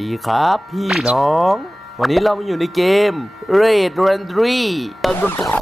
ดีครับพี่น้อง วันนี้เรามาอยู่ในเกม Red r a n d r y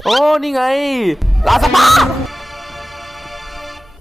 โอ้ นี่ไง ลาสปา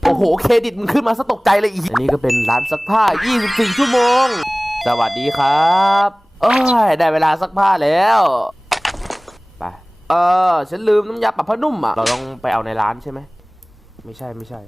โอ้โห เครดิตมันขึ้นมาซะตกใจเลยอีก อันนี้ก็เป็นร้านซักผ้า 24 ชั่วโมง สวัสดีครับเอ้ย ได้เวลาซักผ้าแล้ว ไป เออ ฉันลืมน้ำยาปรับผ้านุ่มอะ เราต้องไปเอาในร้านใช่ไหม ไม่ใช่ไม่ใช่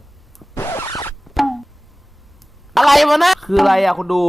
อะไรวะนะ คืออะไรอะคุณดู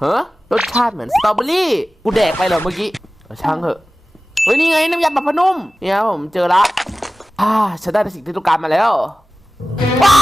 เฮ้ รสชาติเหมือนสตรอเบอรี่ กูแดกไปเหรอเมื่อกี้เออช่างเถอะ เฮ้ยนี่ไงน้ำยาปรับผ้านุ่มเนี่ยครับผมเจอละอ่าฉันได้สิ่งที่ต้องการมาแล้วว้า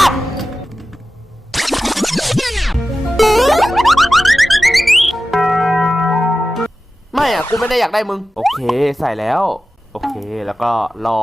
ไม่อะกูไม่ได้อยากได้มึง โอเคใส่แล้ว โอเคแล้วก็รอ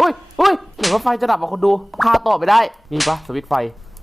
อุ้ยอุ้ยเหมือนว่าไฟจะดับอะคนดูพาต่อไปได้มีปะสวิตช์ไฟ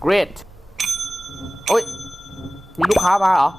great โอ้ยมีลูกค้ามาเหรอ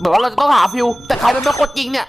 เหมือนว่าเราจะต้องหาฟิว แต่ใครเป็นแม่กดจริงเนี่ย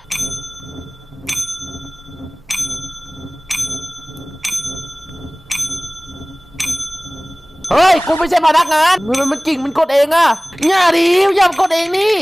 เฮ้ย กูไม่ใช่พนักงาน มันมันกิ่งมันกดเองอะอย่าดิอย่ากดเองนี่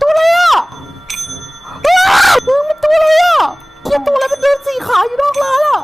ตัวอะไรอะอ้าวมันตัวอะไรอะเขียนตัวอะไรมันเดินสี่ขาอยู่นอกร้านอะ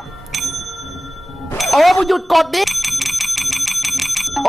โอ้มึงหยุดกดดิ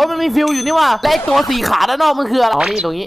อ้ยมันมีฟิวอยู่นี่ว่ะและไอตัวสีขาด้านนอกมันคืออะไร อ๋อ นี่ตรงนี้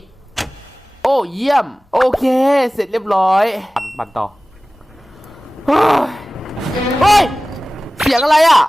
โอ้เยี่ยม โอเค เสร็จเรียบร้อย ปั่นปั่นต่อเฮ้ยเฮ้ย เสียงอะไรอะ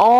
อ๋อ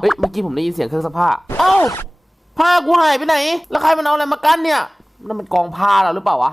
เฮ้ย เมื่อกี้ผมได้ยินเสียงเครื่องซักผ้า เอ้า ผ้ากูหายไปไหน แล้วใครมันเอาอะไรมากั้นเนี่ย นั่นมันกองผ้าเราหรือเปล่าวะ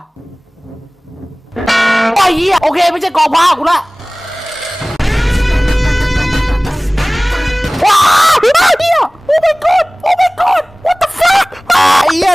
โอ้ยเหี้ยโอเค ไม่ใช่กองผ้ากูละ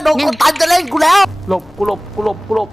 อ้เหี้ยโดนกูตันจะเล่นกูแล้ว หลบกูหลบกูหลบกูหลบ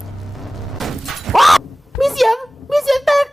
ว้าวมีเสียง มีเสียงแตก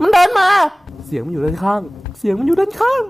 มันเดินมา เสียงมันอยู่ด้านข้าง เสียงมันอยู่ด้านข้าง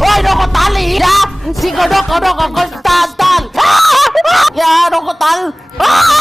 โอ้ยโดนกดตันหลีนะชิคโกโดกโดกกดตันตันอ้าอย่าโดนกดตันอ้าอ้า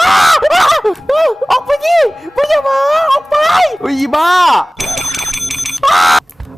อ้าออกไปดิไม่อย่ามาออกไปอุ้ยอีบ้า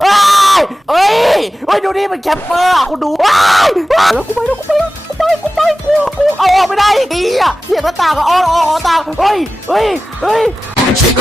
เอ้ย เอ้ยเอ้ยดูนี่มันแคปเปอร์อะคุณดูว้ายแล้วกูไปแล้วกูไปแล้วกูไปกูไปกูกูเอาออกไม่ได้อีกทีอะเสียงหน้าต่างก็อ้อนออกออกต่างเฮ้ยเฮ้ยเฮ้ยวิ่ง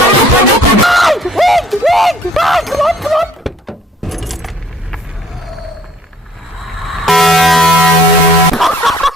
วิ่งวิ่งขึ้นรถขึ้นรถ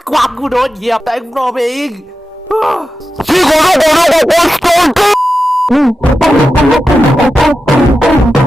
กวางกูโดนเหยียบแต่กูโดนไปเองชิโกโดโกโดโกโกโก